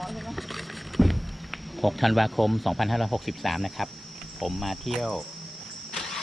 6ธันวาคม 2563 นะครับ ผมมาเที่ยว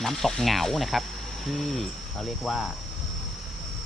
น้ำตกเหงานะครับ ที่เขาเรียกว่า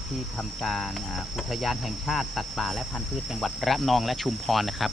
ที่ทำการอ่าอุทยานแห่งชาติสัตว์ป่าและพันธุ์พืชจังหวัดระนองและชุมพรนะครับ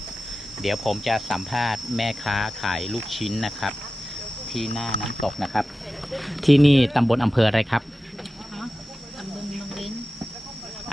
เดี๋ยวผมจะสัมภาษณ์แม่ค้าขายลูกชิ้นนะครับ ที่หน้าน้ำตกนะครับ ที่นี่ตำบลอำเภออะไรครับตำบลบางเลน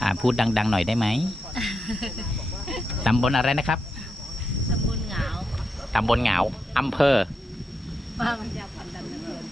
อ่าพูดดัง ๆ หน่อยได้ไหมตำบลอะไรนะครับตำบลเหงา ตำบลเหงาอำเภอบ้านมันจะพันดันเมือง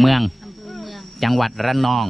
เมืองอำเภอ เมือง จังหวัดระนอง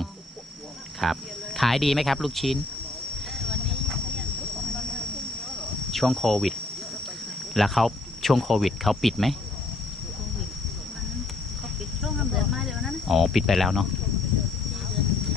ครับ ขายดีไหมครับ ลูกชิ้นวันนี้ช่วงโควิด แล้วเขาช่วงโควิดเขาปิดไหมโควิดมันเขาปิดช่วงทำเดือนมาเดี๋ยวนั้นอ๋อ ปิดไปแล้วเนาะ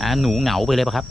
อ่าหนูเหงาไปเลยปะครับ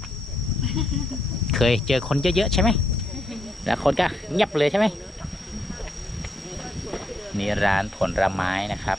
เคยเจอคนเยอะๆใช่ไหม แล้วคนก็เงียบเลยใช่ไหม นี่ร้านผลไม้นะครับ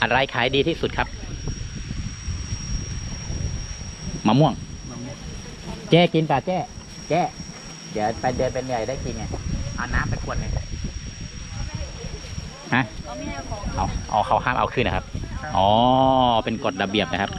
อะไรขายดีที่สุดครับมะม่วง เจ๊กินป่ะเจ๊เจ๊เดี๋ยวไปเดินเป็นใหญ่ได้กินไงเอาน้ำไปขวดหนึ่งฮะก็ไม่ให้ของเอาเอาเขาห้ามเอาขึ้นนะครับ อ๋อ เป็นกฎระเบียบนะครับ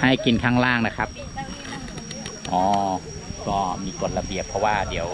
ให้กินข้างล่างนะครับ อ๋อ ก็มีกฎระเบียบเพราะว่าเดี๋ยว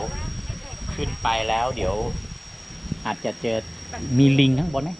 ขึ้นไปแล้วเดี๋ยว อาจจะเจอมีลิงข้างบนไหม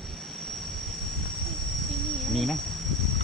มีไหม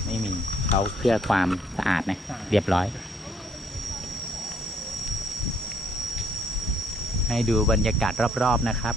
ไม่มีเขาเพื่อความสะอาดนะเรียบร้อย ให้ดูบรรยากาศรอบๆนะครับ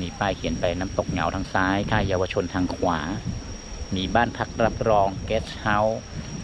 มีป้ายเขียนไปน้ำตกเหงาทางซ้ายค่ายเยาวชนทางขวา มีบ้านพักรับรองเกสเฮาส์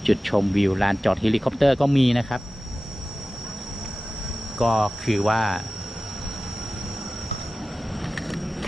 จุดชมวิวลานจอดเฮลิคอปเตอร์ก็มีนะครับ ก็คือว่า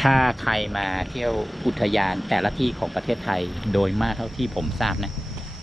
ถ้าใครมาเที่ยวอุทยานแต่ละที่ของประเทศไทยโดยมากเท่าที่ผมทราบนะ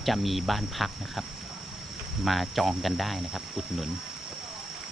จะมีบ้านพักนะครับ มาจองกันได้นะครับ อุดหนุน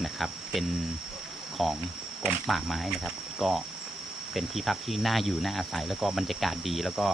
นะครับ เป็นของกรมป่าไม้นะครับ ก็เป็นที่พักที่น่าอยู่น่าอาศัย แล้วก็บรรยากาศดี แล้วก็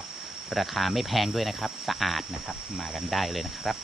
ราคาไม่แพงด้วยนะครับ สะอาดนะครับ มากันได้เลยนะครับ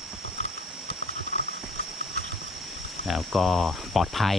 แล้วก็ปลอดภัย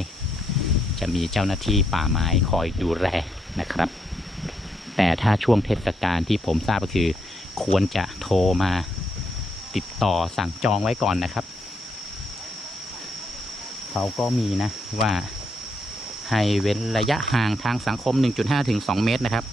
จะมีเจ้าหน้าที่ป่าไม้คอยดูแลนะครับ แต่ถ้าช่วงเทศกาลที่ผมทราบก็คือ ควรจะโทรมาติดต่อสั่งจองไว้ก่อนนะครับ เขาก็มีนะว่าให้เว้นระยะห่างทางสังคม 1.5 ถึง 2 เมตรนะครับ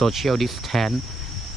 Social Distance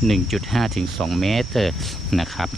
1.5 ถึง 2 เมตรนะครับ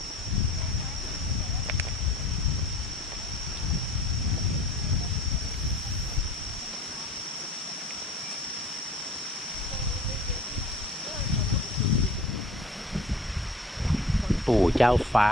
ปู่ เจ้าฟ้า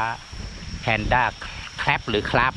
แพนด้าแคลปหรือครับ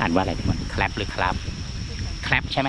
อ่านว่าอะไรทุกคนแคลปหรือครับแคลปใช่ไหม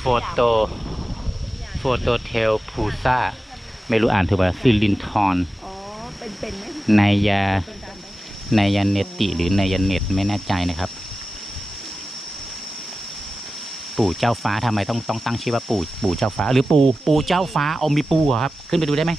โฟโตโฟโตเทลพูซาไม่รู้อ่านถูกป่ะซิลินทอนอ๋อเป็นเป็นไหมนายานามไนยเนติหรือนายาเนตไม่แน่ใจนะครับ ปู่เจ้าฟ้าทำไมต้องต้องตั้งชื่อว่าปู่ปู่เจ้าฟ้า หรือปู่ปู่เจ้าฟ้าเอามีปูเหรอครับ ขึ้นไปดูได้ไหม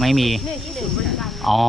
ไม่มีเนี่ยที่ศูนย์บริการอ๋อ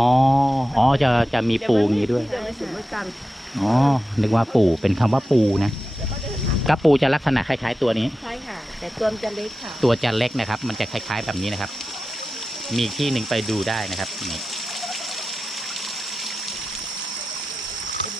อ๋อ จะจะมีปูอย่างนี้ด้วยเดี๋ยวไปศูนย์บริการอ๋อ นึกว่าปู่เป็นคำว่าปูนะกระปูจะลักษณะคล้าย ๆ ตัวนี้ ใช่ค่ะ แต่ตัวมันจะเล็กค่ะ ตัวจะเล็กนะครับ มันจะคล้าย ๆ แบบนี้นะครับ มีอีกที่หนึ่งไปดูได้นะครับนี่เป็น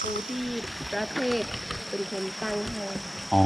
ปูที่ประเทศเป็นคนตั้งให้อ๋อ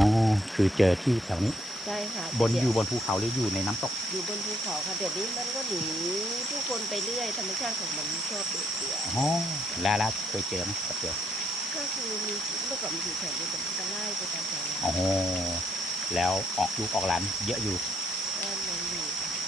คือเจอที่แถวนี้ ใช่ค่ะบนอยู่บนภูเขาหรืออยู่ในน้ำตก อยู่บนภูเขาค่ะเดี๋ยวนี้มันก็หนีผู้คนไปเรื่อยธรรมชาติของมันชอบเดือดเดือดอ๋อ แล้วแล้วเคยเจอไหมกับเจอก็คือมีเมื่อก่อนมันอยู่แถวนี้แต่มันจะไล่ไปตามแถวนั้นอ๋อ แล้วออกลูกออกหลานเยอะอยู่ ก็มันอยู่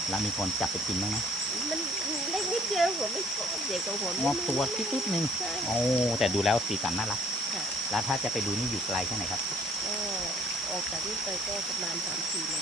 แล้วมีคนจับไปกินบ้างไหมมันเล็กนิดเดียวหัวไม่โตเด็กกับหัวงอตัวติ๊ดๆนึงใช่ โอ้แต่ดูแล้วสีสันน่ารัก ค่ะ แล้วถ้าจะไปดูนี่อยู่ไกลแค่ไหนครับ ก็ออกจากนี้ไปก็ประมาณสามสี่โล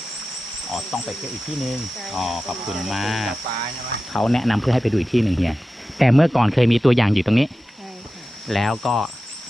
อ๋อต้องไปเที่ยวอีกที่หนึ่งใช่อ๋อค่ะขอบคุณมาก ปลาใช่ไหมเขาแนะนำเพื่อให้ไปดูอีกที่หนึ่งเฮียแต่เมื่อก่อนเคยมีตัวอย่างอยู่ตรงนี้ ใช่ค่ะแล้วก็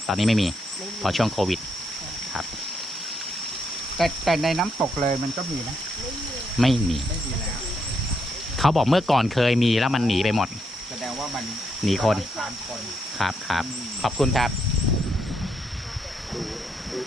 ตอนนี้ไม่มีไม่มีเพราะช่วงโควิดครับแต่แต่ในน้ำตกเลยมันก็มีนะไม่มีไม่มี ไม่มีแล้ว เขาบอกเมื่อก่อนเคยมีแล้วมันหนีไปหมดแสดงว่ามันหนีคนสามคน ครับครับ อืม ขอบคุณครับ ดูดูจำลองไปก่อนนะ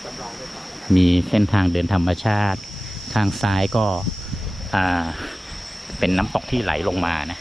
ครับ มีเส้นทางเดินธรรมชาติทางซ้ายก็เป็นน้ำตกที่ไหลลงมานะ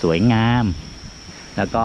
สวยงาม แล้วก็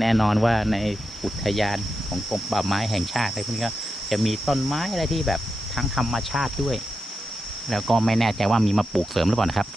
แน่นอนว่าในอุทยานของกรมป่าไม้แห่งชาติอะไรพวกนี้ก็จะมีต้นไม้อะไรที่แบบทั้งธรรมชาติด้วย แล้วก็ไม่แน่ใจว่ามีมาปลูกเสริมหรือเปล่านะครับ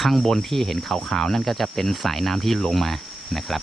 ข้างบนที่เห็นขาวๆนั่นก็จะเป็นสายน้ำที่ลงมานะครับ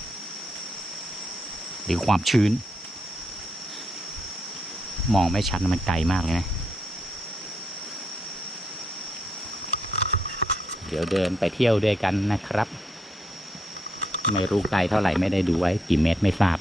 หรือความชื้น มองไม่ชัดนะมันไกลมากเลยนะ เดี๋ยวเดินไปเที่ยวด้วยกันนะครับ ไม่รู้ไกลเท่าไหร่ไม่ได้ดูไว้กี่เมตรไม่ทราบ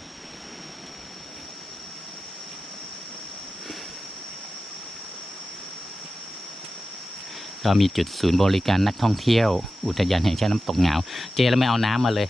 ก็มีจุดศูนย์บริการนักท่องเที่ยว อุทยานแห่งชาติน้ำตกเหงา เจแล้วไม่เอาน้ำมาเลย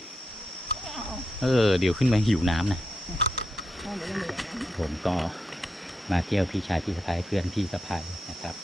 เออ เดี๋ยวขึ้นมาหิวน้ำนะ ผมก็ มาเที่ยวพี่ชายพี่สะพายเพื่อนพี่สะพายนะครับ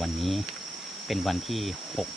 วันนี้เป็นวันที่หก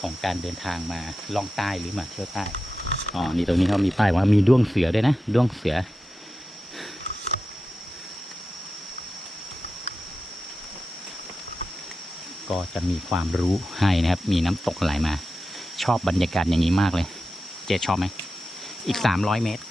ของการเดินทางมาล่องใต้หรือมาเที่ยวใต้อ๋อนี่ตรงนี้เขามีป้ายว่ามีด้วงเสือด้วยนะด้วงเสือ ก็จะมีความรู้ให้นะครับ มีน้ำตกไหลมา ชอบบรรยากาศอย่างนี้มากเลย เจ๊ชอบไหมอีกสามร้อยเมตร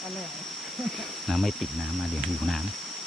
เอาเลยน้ำไม่ติดน้ำมาเดี๋ยวหิวน้ำ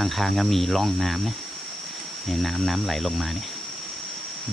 ข้างๆก็มีร่องน้ำนะเนี่ยน้ำน้ำไหลลงมาเนี่ย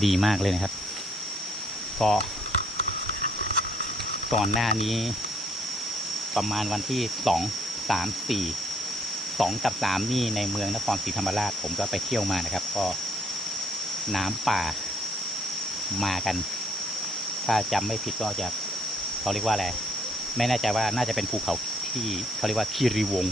ดีมากเลยนะครับก็ก่อนหน้านี้ ประมาณวันที่สองสามสี่สองกับสามนี่ในเมืองนครศรีธรรมราชผมก็ไปเที่ยวมานะครับ ก็น้ำป่ามากัน ถ้าจำไม่ผิดก็จะเขาเรียกว่าอะไร ไม่แน่ใจว่าน่าจะเป็นภูเขาที่เขาเรียกว่าคีรีวง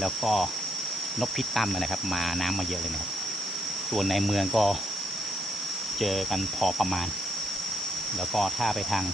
แล้วก็ นกพิษตัมนะครับ มาน้ำมาเยอะเลยนะครับ ส่วนในเมืองก็เจอกันพอประมาณ แล้วก็ถ้าไปทาง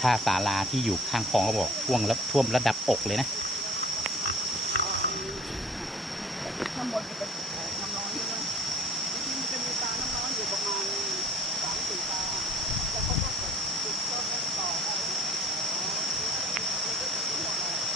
ท่าศาลาที่อยู่ข้างคลองก็บอกท่วมแล้วท่วมระดับอกเลยนะ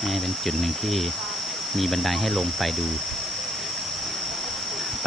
นี่เป็นจุดหนึ่งที่มีบันไดให้ลงไปดู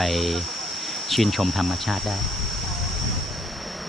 ไปชื่นชมธรรมชาติได้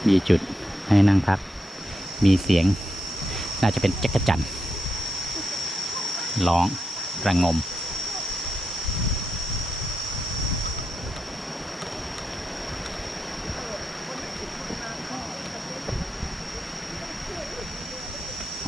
มีจุดให้นั่งพัก มีเสียง น่าจะเป็นจักรจันร้องระงม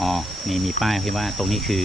อ๋อ นี่มีป้ายที่ว่าตรงนี้คือ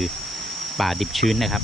ป่าดิบชื้นนะครับ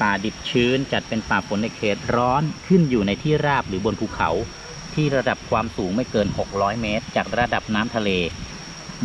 ป่าดิบชื้น จัดเป็นป่าฝนในเขตร้อนขึ้นอยู่ในที่ราบหรือบนภูเขา ที่ระดับความสูงไม่เกิน 600 เมตร จากระดับน้ำทะเล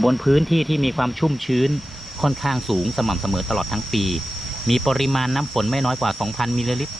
บนพื้นที่ที่มีความชุ่มชื้นค่อนข้างสูงสม่ำเสมอตลอดทั้งปี มีปริมาณน้ำฝนไม่น้อยกว่า 2,000 มิลลิลิตร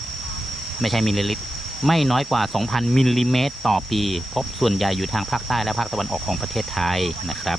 ไม่ใช่มิลลิลิตร ไม่น้อยกว่า 2,000 มิลลิเมตร ต่อปี พบส่วนใหญ่อยู่ทางภาคใต้และภาคตะวันออกของประเทศไทยนะครับ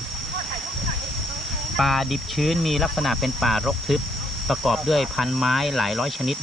ป่าดิบชื้นมีลักษณะเป็นป่ารกทึบ ประกอบด้วยพันไม้หลายร้อยชนิด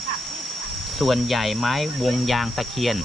ส่วนใหญ่ไม้วงยางตะเคียน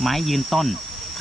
ไม้ยืนต้น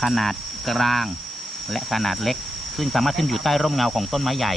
ขนาดกลาง และขนาดเล็ก ซึ่งสามารถขึ้นอยู่ใต้ร่มเงาของต้นไม้ใหญ่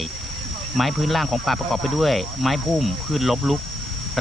ไม้พื้นล่างของป่าประกอบไปด้วย ไม้พุ่มพืชลบลุก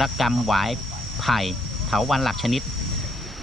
ระกำหวายไผ่เถาวันหลักชนิด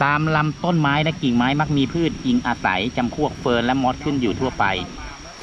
ตามลำต้นไม้และกิ่งไม้มักมีพืชอิงอาศัยจำพวกเฟิร์นและมอสขึ้นอยู่ทั่วไป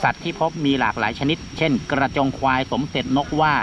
สัตว์ที่พบมีหลากหลายชนิด เช่น กระจงควายสมเสร็จนกว่า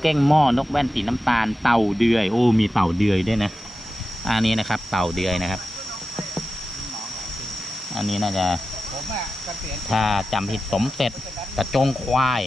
เก้งหม้อนกแว่นสีน้ำตาลเต่าเดือยโอ้มีเต่าเดือยด้วยนะอันนี้นะครับ เต่าเดือยนะครับ อันนี้น่าจะถ้าจำผิดสมเสร็จกระจงควาย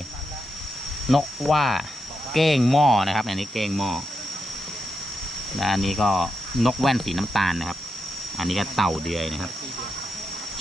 นกว่าเก้งหม้อนะครับ อันนี้เก้งหม้อและอันนี้ก็นกแว่นสีน้ำตาลนะครับ อันนี้ก็เต่าเดือยนะครับ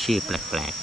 ชื่อแปลกๆ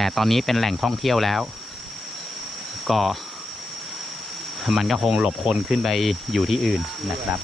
แต่ตอนนี้เป็นแหล่งท่องเที่ยวแล้ว ก็ มันก็คงหลบคนขึ้นไปอยู่ที่อื่นนะครับ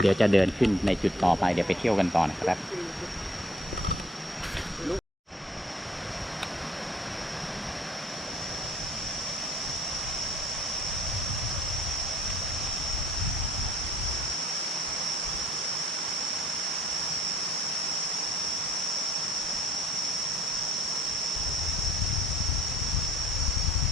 เดี๋ยวจะเดินขึ้นในจุดต่อไปเดี๋ยวไปเที่ยวกันต่อนะครับ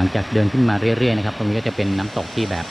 ลังจากเดินขึ้นมาเรื่อยๆนะครับ ตรงนี้ก็จะเป็นน้ำตกที่แบบ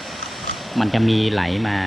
มันจะมีไหลมา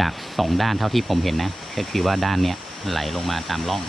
จากสองด้านเท่าที่ผมเห็นนะ ก็คือว่าด้านเนี้ยไหลลงมาตามร่อง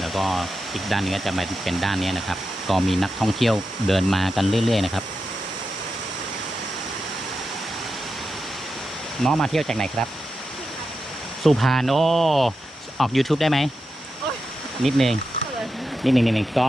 แล้วก็อีกด้านหนึงก็จะมาเป็นด้านเนี้ยนะครับ ก็มีนักท่องเที่ยวเดินมากันเรื่อยๆนะครับ น้องมาเที่ยวจากไหนครับ สุพรรณโอ้ออก YouTube ได้ไหมโอ๊ยนิดนึงนิดนึงนิดนึงก็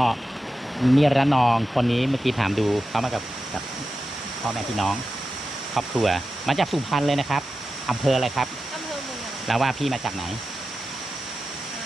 นี่ระนองคนนี้เมื่อกี้ถามดูเขามากับกับพ่อแม่พี่น้องครอบครัวมาจากสุพรรณเลยนะครับอำเภออะไรครับอำเภอเมืองแล้วว่าพี่มาจากไหนอ่า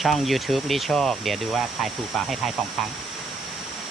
ช่อง YouTube ลิโชค เดี๋ยวดูว่าทายถูกเปล่าให้ทายสองครั้ง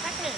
ภาคเหนือ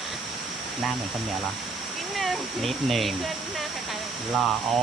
หน้าเหมือนคนเหนือเหรอนิดนึงนิดหนึ่งเพื่อนหน้าคล้ายๆกันล่ออ๋อ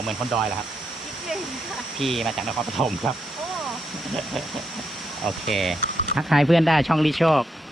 เหมือนคนดอยเหรอครับ นิดนึงค่ะพี่มาจากนครปฐมครับ โอ้ โอเคทักทายเพื่อนได้ช่องลิโชคแ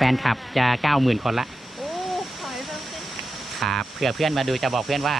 ฟนคลับจะเก้าหมื่นคนละโอ้ขอให้เพิ่มขึ้นครับเผื่อเพื่อนมาดูจะบอกเพื่อนว่า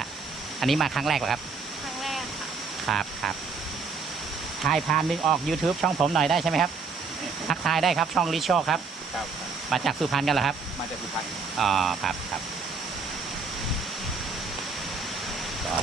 อันนี้มาครั้งแรกเหรอครับ ครั้งแรกค่ะ ครับครับทายพานนึงออก YouTube ช่องผมหน่อยได้ใช่ไหมครับทักทายได้ครับช่องลิโชคครับ ครับ มาจากสุพรรณกันเหรอครับ มาจากสุพรรณอ๋อครับครับก็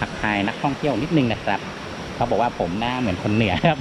ทักทายนักท่องเที่ยวนิดนึงนะครับ เขาบอกว่าผมหน้าเหมือนคนเหนือครับ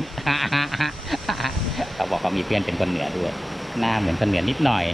เขาบอกเขามีเพื่อนเป็นคนเหนือด้วย หน้าเหมือนคนเหนือนิดหน่อย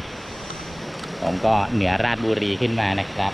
ผมก็เหนือราชบุรีขึ้นมานะครับ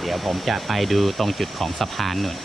เดี๋ยวผมจะไปดูตรงจุดของสะพานนู่น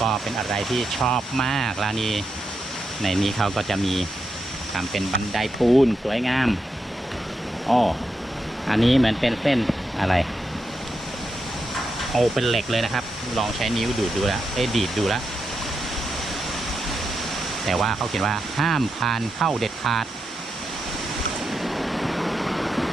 ก็เป็นอะไรที่ชอบมากร้านนี้ในนี้เขาก็จะมีทำเป็นบันไดปูนสวยงามอ้ออันนี้เหมือนเป็นเส้นอะไร โอ้เป็นเหล็กเลยนะครับ ลองใช้นิ้วดูดดูแล้วเอ้ดีดดูแล้วแต่ว่าเขาเขียนว่าห้ามผ่านเข้าเด็ดขาด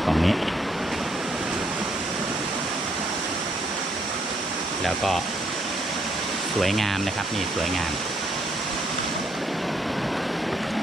ตรงนี้ แล้วก็สวยงามนะครับนี่สวยงาม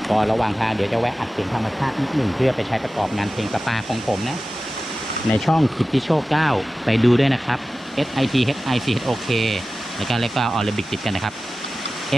ก็ระหว่างทางเดี๋ยวจะแวะอัดเสียงธรรมชาตินิดหนึ่งเพื่อไปใช้ประกอบงานเพลงสปาของผมนะ ในช่องคิดที่โชค9ไปดูด้วยนะครับ S I T H I C H O K แล้วก็เลขเก็ออลิมปิกติดกันนะครับ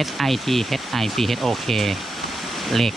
S I T H I C H O K เลข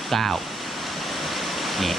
9นี่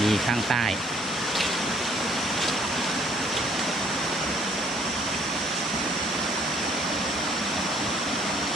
มีข้างใต้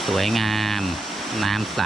สวยงาม น้ำใส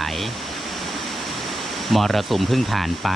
มรสุมเพิ่งผ่านไป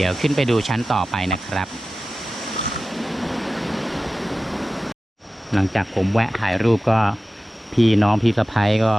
ดี๋ยวขึ้นไปดูชั้นต่อไปนะครับ หลังจากผมแวะถ่ายรูปก็พี่น้องพี่สะพ้ายก็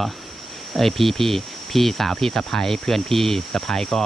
เอ้ยพี่พี่พี่สาวพี่สะพ้ายเพื่อนพี่สะพ้ายก็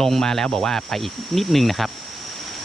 ลงมาแล้วบอกว่าไปอีกนิดนึงนะครับ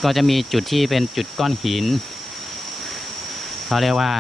ก็จะมีจุดที่เป็นจุดก้อนหินเขาเรียกว่า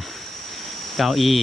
เก้าอี้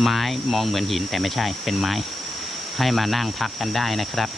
ไม้มองเหมือนหินแต่ไม่ใช่เป็นไม้ ให้มานั่งพักกันได้นะครับ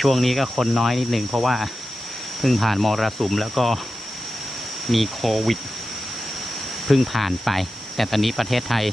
ช่วงนี้ก็คนน้อยนิดหนึ่งเพราะว่าเพิ่งผ่านมรสุมแล้วก็มีโควิดเพิ่งผ่านไป แต่ตอนนี้ประเทศไทย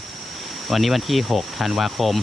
วันนี้วันที่ 6 ธันวาคม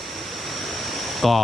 2563 ก็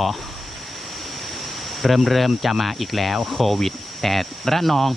เริ่มเริ่มจะมาอีกแล้วโควิด แต่ระนอง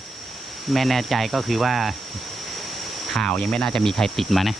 ไม่แน่ใจก็คือว่าข่าวยังไม่น่าจะมีใครติดมานะ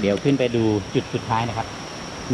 เดี๋ยวขึ้นไปดูจุดสุดท้ายนะครับ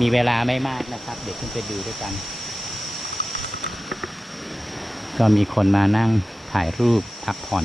มีเวลาไม่มากนะครับ เดี๋ยวขึ้นไปดูด้วยกัน ก็มีคนมานั่งถ่ายรูปพักผ่อน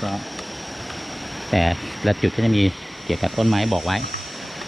ก็แต่ละจุดก็จะมีเกี่ยวกับต้นไม้บอกไว้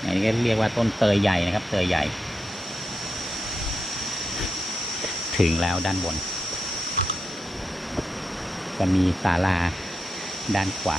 อันนี้ก็เรียกว่าต้นเตยใหญ่นะครับ เตยใหญ่ ถึงแล้วด้านบน จะมีศาลาด้านขวา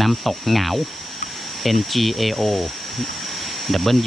น้ำตกเหงา N G A O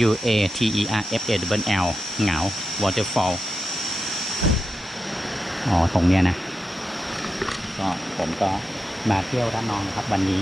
W A T E R F A W L เหงา waterfall อ๋อ ตรงเนี้ยนะ ก็ผมก็มาเที่ยวระนองนะครับ วันนี้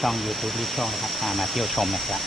ช่อง YouTube ลิช่องนะครับพามาเที่ยวชมนะครับ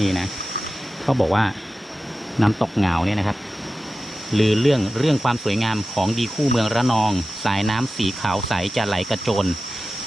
นี่นะเขาบอกว่า น้ำตกเหงาเนี่ยนะครับลือเรื่องเรื่องความสวยงามของดีคู่เมืองระนอง สายน้ำสีขาวใสจะไหลกระโจน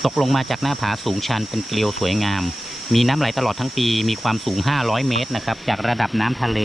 ตกลงมาจากหน้าผาสูงชันเป็นเกลียวสวยงาม มีน้ำไหลตลอดทั้งปี มีความสูง 500 เมตรนะครับจากระดับน้ำทะเล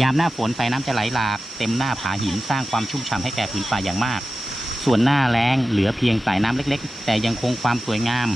ยามหน้าฝนสายน้ำจะไหลหลากเต็มหน้าผาหินสร้างความชุ่มฉ่ำให้แก่พื้นป่าอย่างมาก ส่วนหน้าแล้งเหลือเพียงสายน้ำเล็ก ๆ แต่ยังคงความสวยงาม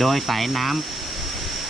โดยสายน้ำ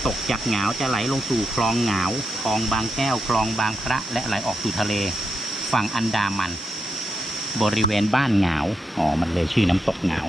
ตกจากเหงาจะไหลลงสู่คลองเหงาคลองบางแก้วคลองบางพระ และไหลออกสู่ทะเล ฝั่งอันดามัน บริเวณบ้านเหงาอ๋อมันเลยชื่อน้ำตกเหงา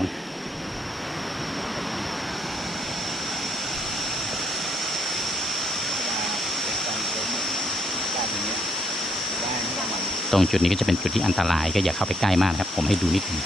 ตรงจุดนี้ก็จะเป็นจุดที่อันตรายก็อย่าเข้าไปใกล้มากครับ ผมให้ดูนิดนึง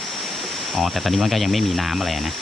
อ๋อแต่ตอนนี้มันก็ยังไม่มีน้ำอะไรนะ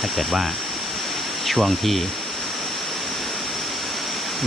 ถ้าเกิดว่าช่วงที่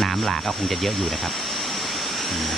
น้ำหลากก็คงจะเยอะอยู่นะครับอืม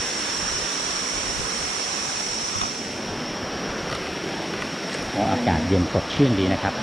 โอ้อากาศเย็นสดชื่นดีนะครับ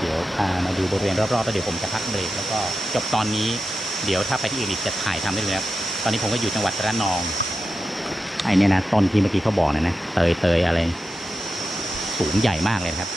เดี๋ยวพามาดูบริเวณรอบๆแล้วเดี๋ยวผมจะพักเบรกแล้วก็จบตอนนี้เดี๋ยวถ้าไปที่อื่นอีกจะถ่ายทำให้ดูนะครับ ตอนนี้ผมก็อยู่จังหวัดระนอง ไอเนี่นะต้นที่เมื่อกี้เขาบอกนะนะ เตยเตยอะไร สูงใหญ่มากเลยครับ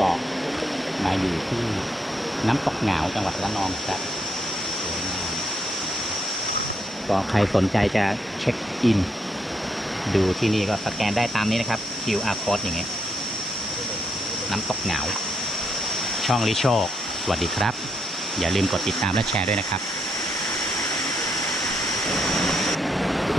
ก็ มาอยู่ที่น้ำตกเหงาจังหวัดระนองครับก็ใครสนใจจะเช็คอิน ดูที่นี่ก็สแกนได้ตามนี้นะครับ QR code อย่างเงี้ยน้ำตกเหงาช่องลิโชค สวัสดีครับ อย่าลืมกดติดตามและแชร์ด้วยนะครับ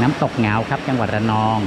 น้ำตกเหงาครับจังหวัดระนอง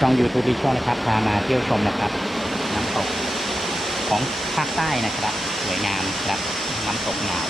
ช่อง YouTube ที่ช่องนะครับพามาเที่ยวชมนะครับน้ำตกของภาคใต้นะครับ สวยงามครับน้ำตกเหงา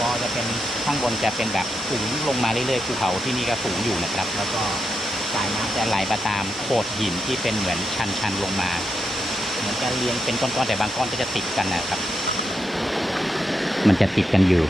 ก็จะเป็นข้างบนจะเป็นแบบสูงลงมาเรื่อยๆภูเขาที่นี่ก็สูงอยู่นะครับ แล้วก็สายน้ำจะไหลมาตามโขดหินที่เป็นเหมือนชันๆลงมา เหมือนจะเรียงเป็นก้อนๆแต่บางก้อนก็จะติดกันนะครับ มันจะติดกันอยู่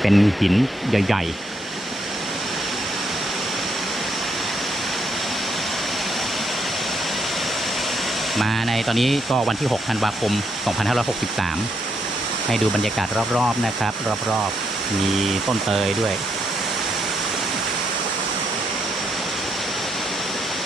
เป็นหินใหญ่ๆ มาในตอนนี้ก็วันที่ 6 ธันวาคม 2563 ให้ดูบรรยากาศรอบๆนะครับ รอบๆ มีต้นเตยด้วย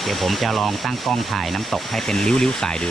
เดี๋ยวผมจะลองตั้งกล้องถ่ายน้ำตกให้เป็นริ้วๆสายดู